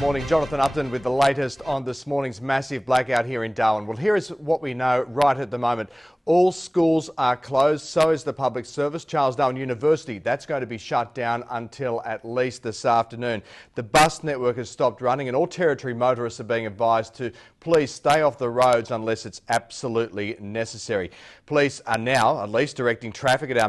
Good morning, Jonathan Upton with the latest on this morning's massive blackout here in Darwin. Well, here is what we know right at the moment. All schools are closed, so is the public service. Charles Darwin University, that's going to be shut down until at least this afternoon. The bus network has stopped running and all Territory motorists are being advised to please stay off the roads unless it's absolutely necessary. Police are now at least directing traffic at our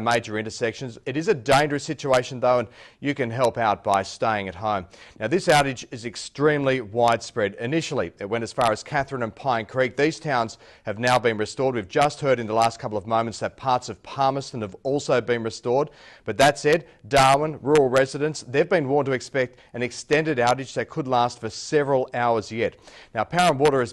major intersections. It is a dangerous situation though and you can help out by staying at home. Now this outage is extremely widespread. Initially it went as far as Katherine and Pine Creek. These towns have now been restored. We've just heard in the last couple of moments that parts of Palmerston have also been restored. But that said, Darwin, rural residents, they've been warned to expect an extended outage that could last for several hours yet. Now, Power and Water has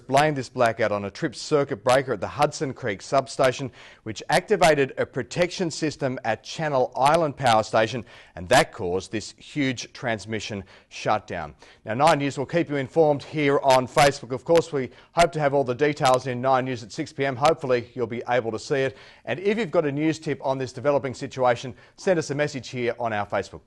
blamed this blackout on a trip circuit breaker at the Hudson Creek substation, which activated a protection system at Channel Island Power Station, and that caused this huge transmission shutdown. Now, 9 News will keep you informed here on Facebook. Of course, we hope to have all the details in 9 News at 6 pm. Hopefully, you'll be able able to see it. And if you've got a news tip on this developing situation, send us a message here on our Facebook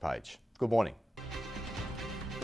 page. Good morning.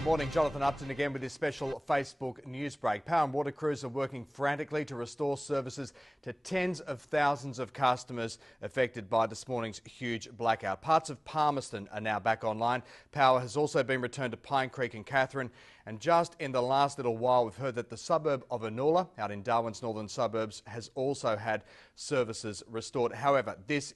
Good morning, Jonathan Upton again with this special Facebook news break. Power and water crews are working frantically to restore services to tens of thousands of customers affected by this morning's huge blackout. Parts of Palmerston are now back online. Power has also been returned to Pine Creek and Katherine. And just in the last little while, we've heard that the suburb of Anula, out in Darwin's northern suburbs, has also had services restored. However, this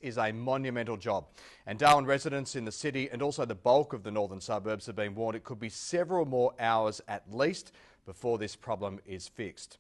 is a monumental job. And Darwin residents in the city and also the bulk of the northern suburbs have been warned it could be several more hours at least before this problem is fixed.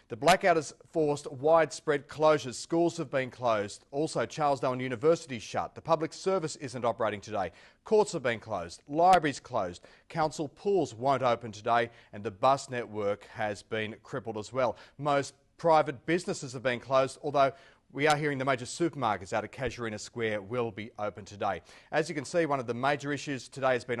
The blackout has forced widespread closures. Schools have been closed. Also, Charles Darwin University shut. The public service isn't operating today. Courts have been closed. Libraries closed. Council pools won't open today. And the bus network has been crippled as well. Most private businesses have been closed, although we are hearing the major supermarkets out of Casuarina Square will be open today. As you can see, one of the major issues today has been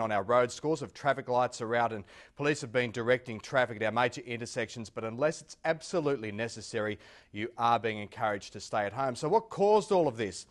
on our roads. Scores of traffic lights are out and police have been directing traffic at our major intersections, but unless it's absolutely necessary, you are being encouraged to stay at home. So what caused all of this?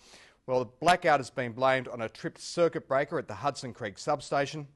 Well, the blackout has been blamed on a tripped circuit breaker at the Hudson Creek substation.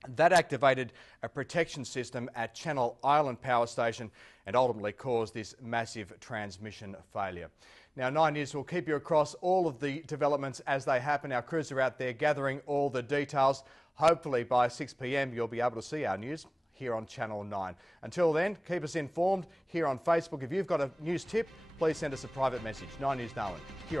That activated a protection system at Channel Island Power Station and ultimately caused this massive transmission failure. Now, Nine News will keep you across all of the developments as they happen. Our crews are out there gathering all the details. Hopefully by 6 p.m. you'll be able to see our news here on Channel 9. Until then, keep us informed here on Facebook. If you've got a news tip, please send us a private message. 9 News Darwin here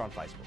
on Facebook.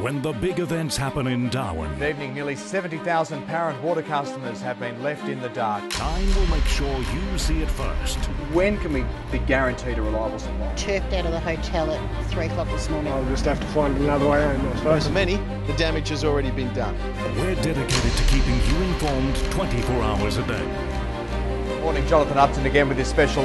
When the big events happen in Darwin. Good evening. Nearly 70,000 parent water customers have been left in the dark. Nine will make sure you see it first. When can we be guaranteed a reliable supply? Turfed out of the hotel at 3 o'clock this morning. I'll just have to find another way home, I suppose. For many, the damage has already been done. We're dedicated to keeping you informed 24 hours a day. Morning, Jonathan Upton again with this special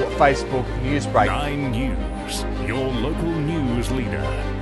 Facebook news break. Nine News, your local news leader.